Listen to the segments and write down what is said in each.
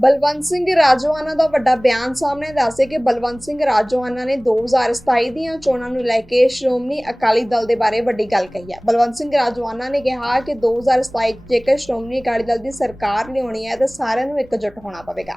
ਬਲਵੰਤ ਸਿੰਘ ਰਾਜੋਆਨਾ ਦਾ ਵੱਡਾ ਬਿਆਨ ਸਾਹਮਣੇ ਦੱਸੇ ਕਿ ਬਲਵੰਤ ਸਿੰਘ ਰਾਜੋਆਨਾ ਨੇ 2027 ਦੀਆਂ ਚੋਣਾਂ ਨੂੰ ਲੈ ਕੇ ਸ਼੍ਰੋਮਣੀ ਅਕਾਲੀ ਦਲ ਦੇ ਬਾਰੇ ਵੱਡੀ ਗੱਲ ਕਹੀ ਹੈ। ਬਲਵੰਤ ਸਿੰਘ ਰਾਜੋਆਨਾ ਨੇ ਕਿਹਾ ਕਿ 2027 'ਚ ਜੇਕਰ ਸ਼੍ਰੋਮਣੀ ਅਕਾਲੀ ਦਲ ਦੀ ਸਰਕਾਰ ਲਿਆਉਣੀ ਹੈ ਤਾਂ ਸਾਰਿਆਂ ਨੂੰ ਇਕਜੁੱਟ ਹੋਣਾ ਪਵੇਗਾ।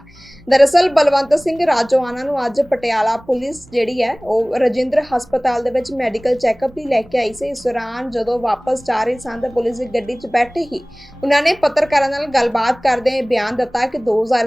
ਦਰਅਸਲ ਬਲਵੰਤ ਸਿੰਘ ਰਾਜੋਆਨਾ ਨੂੰ ਅੱਜ ਪਟਿਆਲਾ ਪੁਲਿਸ ਜਿਹੜੀ ਹੈ, ਉਹ ਰਜਿੰਦਰ ਹਸਪਤਾਲ ਦੇ ਵਿੱਚ ਮੈਡੀਕਲ ਚੈੱਕਅਪ ਲਈ ਲੈ ਕੇ ਆਈ ਸੀ। ਇਸ ਦੌਰਾਨ ਜਦੋਂ ਵਾਪਸ ਜਾ ਰਹੇ ਸਨ ਤਾਂ ਪੁਲਿਸ ਦੀ ਗੱਡੀ 'ਚ ਬੈਠੇ ਹੀ ਉਹਨਾਂ ਨੇ ਪੱਤਰਕਾਰਾਂ ਨਾਲ ਗੱਲਬਾਤ ਕਰਦੇ ਬਿਆਨ ਦਿੱਤਾ ਕਿ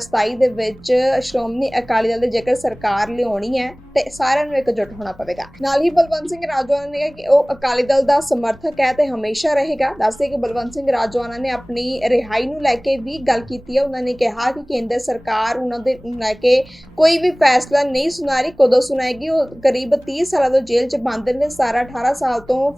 2027 ਦੇ ਵਿੱਚ ਸ਼੍ਰੋਮਣੀ ਅਕਾਲੀ ਦਲ ਦੇ ਜੇਕਰ ਸਰਕਾਰ ਲਿਆਉਣੀ ਹੈ ਤੇ ਸਾਰਿਆਂ ਨੂੰ ਇਕਜੁੱਟ ਹੋਣਾ ਪਵੇਗਾ। ਨਾਲ ਹੀ ਬਲਵੰਤ ਸਿੰਘ ਰਾਜਵਾਨਾ ਨੇ ਕਿਹਾ ਕਿ ਉਹ ਅਕਾਲੀ ਦਲ ਦਾ ਸਮਰਥਕ ਹੈ ਤੇ ਹਮੇਸ਼ਾ ਰਹੇਗਾ। ਦੱਸਦੇ ਕਿ ਬਲਵੰਤ ਸਿੰਘ ਰਾਜਵਾਨਾ ਨੇ ਆਪਣੀ ਰਿਹਾਈ ਨੂੰ ਲੈ ਕੇ ਵੀ ਗੱਲ ਕੀਤੀ ਹੈ। ਉਹਨਾਂ ਨੇ ਕਿਹਾ ਕਿ ਕੇਂਦਰ ਸਰਕਾਰ ਉਹਨਾਂ ਦੇ ਲੈ ਕੇ ਕੋਈ ਵੀ ਫੈਸਲਾ ਨਹੀਂ ਸੁਣਾ ਰਹੀ ਕਦੋਂ ਸੁਣਾਏਗੀ? ਉਹ ਕਰੀਬ 30 ਸਾਲਾਂ ਤੋਂ ਜੇਲ੍ਹ 'ਚ ਬੰਦ ਨੇ 17 18 ਸਾਲ ਤੋਂ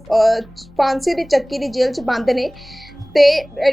ਫਾਂਸੀ ਦੀ ਚੱਕੀ ਦੀ ਜੇਲ੍ਹ 'ਚ ਬੰਦ ਨੇ। ਤੇ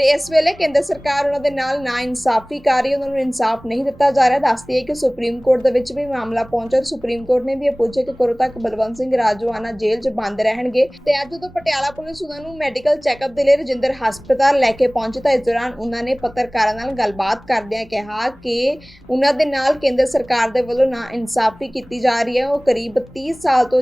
ਇਸ ਵੇਲੇ ਕੇਂਦਰ ਸਰਕਾਰ ਉਹਨਾਂ ਦੇ ਨਾਲ ਨਾ ਇਨਸਾਫੀ ਕਰ ਰਹੀ ਉਹਨਾਂ ਨੂੰ ਇਨਸਾਫ ਨਹੀਂ ਦਿੱਤਾ ਜਾ ਰਿਹਾ। ਦੱਸਦੀ ਹੈ ਕਿ ਸੁਪਰੀਮ ਕੋਰਟ ਦੇ ਵਿੱਚ ਵੀ ਮਾਮਲਾ ਪਹੁੰਚਿਆ ਸੁਪਰੀਮ ਕੋਰਟ ਨੇ ਵੀ ਇਹ ਪੁੱਛਿਆ ਕਿ ਕਦੋਂ ਤੱਕ ਬਲਵੰਤ ਸਿੰਘ ਰਾਜੋਆਨਾ ਜੇਲ੍ਹ 'ਚ ਬੰਦ ਰਹਿਣਗੇ। ਤੇ ਅੱਜ ਜਦੋਂ ਪਟਿਆਲਾ ਪੁਲਿਸ ਉਹਨਾਂ ਨੂੰ ਮੈਡੀਕਲ ਚੈੱਕਅਪ ਦੇ ਲਈ ਰਜਿੰਦਰ ਹਸਪਤਾਲ ਲੈ ਕੇ ਪਹੁੰਚੀ, ਤਾਂ ਇਸ ਦੌਰਾਨ ਉਹਨਾਂ ਨੇ ਪੱਤਰਕਾਰਾਂ ਨਾਲ ਗੱਲਬਾਤ ਕਰਦਿਆਂ ਕਿਹਾ ਕਿ ਉਹਨਾਂ ਦੇ ਨਾਲ ਕੇਂਦਰ ਸਰਕਾਰ ਦੇ ਵੱਲੋਂ ਨਾ ਇਨਸਾਫੀ ਕੀਤੀ ਜਾ ਰਹੀ ਹੈ। ਉਹ ਕਰੀਬ 30 ਸਾਲ ਤੋਂ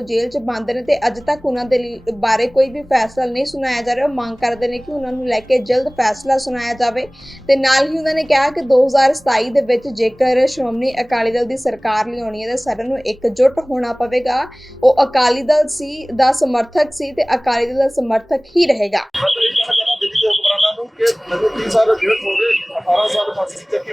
ਜੇਲ੍ਹ 'ਚ ਬੰਦ ਨੇ ਤੇ ਅੱਜ ਤੱਕ ਉਹਨਾਂ ਦੇ ਬਾਰੇ ਕੋਈ ਵੀ ਫੈਸਲਾ ਨਹੀਂ ਸੁਣਾਇਆ ਜਾ ਰਿਹਾ। ਉਹ ਮੰਗ ਕਰਦੇ ਨੇ ਕਿ ਉਹਨਾਂ ਨੂੰ ਲੈ ਕੇ ਜਲਦ ਫੈਸਲਾ ਸੁਣਾਇਆ ਜਾਵੇ। ਤੇ ਨਾਲ ਹੀ ਉਹਨਾਂ ਨੇ ਕਿਹਾ ਕਿ 2027 ਦੇ ਵਿੱਚ ਜੇਕਰ ਸ਼੍ਰੋਮਣੀ ਅਕਾਲੀ ਦਲ ਦੀ ਸਰਕਾਰ ਲਿਆਉਣੀ ਹੈ, ਤਾਂ ਸਾਰਿਆਂ ਨੂੰ ਇੱਕ ਇਕਜੁੱਟ ਹੋਣਾ ਪਵੇਗਾ। ਉਹ ਅਕਾਲੀ ਦਲ ਸੀ ਦਾ ਸਮਰਥਕ ਸੀ ਤੇ ਅਕਾਲੀ ਦਲ ਦਾ ਸਮਰਥਕ ਹੀ ਰਹੇਗਾ। ਮੈਂ ਤਾਂ ਇਹ ਕਹਿਣਾ ਚਾਹੁੰਦਾ ਦਿੱਲੀ ਦੇ ਹੁਕਮਰਾਨਾਂ ਨੂੰ ਕਿ ਮੈਨੂੰ 30 ਸਾਲ ਜੇਲ੍ਹ ਹੋ ਗਏ 18 ਸਾਲ ਫਾਂਸੀ ਦੀ ਚੱਕੀ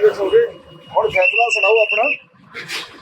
ਵਿੱਚ ਹੋ ਗਏ ਹੁਣ ਫੈਸਲਾ ਸੁਣਾਓ ਆਪਣਾ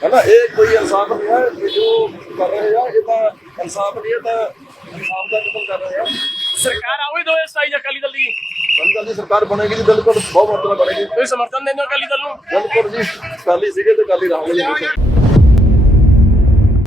ਹੈ ਨਾ ਇਹ ਕੋਈ ਇਨਸਾਫ ਨਹੀਂ ਹੈ ਇਹ ਜੋ ਕਰ ਰਹੇ ਆ ਇਹ ਤਾਂ ਇਨਸਾਫ ਨਹੀਂ ਹੈ ਤਾਂ ਇਨਸਾਫ ਦਾ ਕਤਲ ਕਰ ਰਹੇ ਆ। ਸਰਕਾਰ ਆਵੇ ਦੋਏ ਸਤਾਈ ਅਕਾਲੀ ਦਲ ਦੀ? ਕੱਲ੍ਹ ਦੀ ਸਰਕਾਰ ਬਣੇਗੀ ਜੀ ਬਿਲਕੁਲ ਬਹੁਤ ਮਾਤਰਾ ਬਣੇਗੀ। ਤੁਸੀਂ ਸਮਰਥਨ ਦਿੰਦੇ ਹੋ ਅਕਾਲੀ ਦਲ ਨੂੰ? ਬਿਲਕੁਲ ਜੀ ਕਾਲੀ ਸੀਗੇ ਤੇ ਕਾਲੀ ਰਹਾਂਗੇ ਜੀ